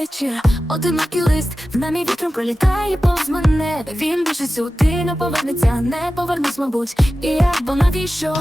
вечір, одинокий лист в намі вітром пролітає повз мене. Він більше сюди не повернеться, не повернусь, мабуть. І я, бо навіщо?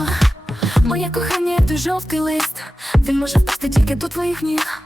Моє кохання, як жовтий лист. Він може впасти тільки до твоїх ніг.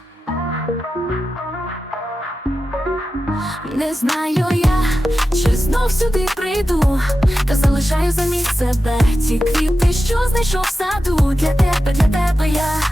Не знаю я, чи знов сюди прийду, та залишаю замість себе ті квіти, що знайшов в саду. Для тебе, для тебе я.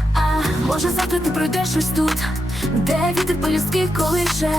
Може завтра ти пройдеш ось тут, де вітер полюстки колише,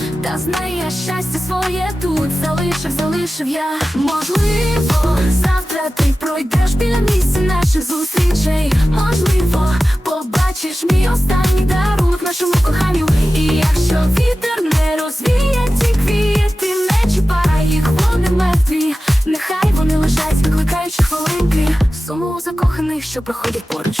та знає щастя своє тут. Залишив, залишив я. Можливо, завтра ти пройдеш біля місця наших зустрічей. Можливо, побачиш мій останній дарунок нашому коханню. І якщо вітер не розвіє ті квіти, не чіпай їх, вони мертві. Нехай вони лежать, викликаючи хвилинки. Суму закоханих, що проходять поруч.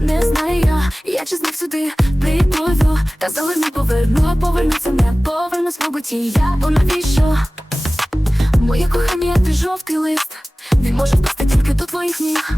Не знаю я, я чи знов сюди припливу, та залив не поверну, повернуться не повернусь, мабуть, і я, бо навіщо? Моє кохання, ти жовтий лист, він може впасти тільки до твоїх ніг.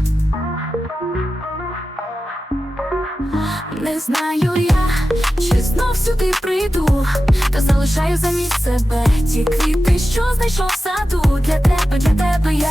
Не знаю я, чи знов сюди прийду, та залишаю замість себе ті квіти, що знайшов в саду. Для тебе, для тебе я.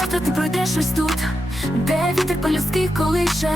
Завтра ти пройдеш ось тут, де вітер полюстки колише,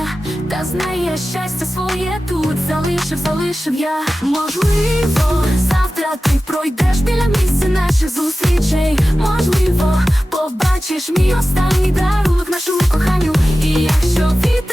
та знає щастя своє тут. Залишив, залишив я. Можливо, завтра ти пройдеш біля місця наших зустрічей. Можливо, побачиш мій останній дарунок нашому коханню. І якщо вітер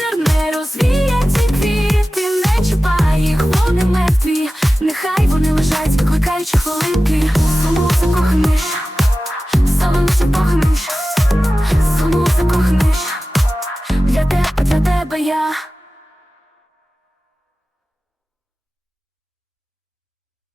yeah.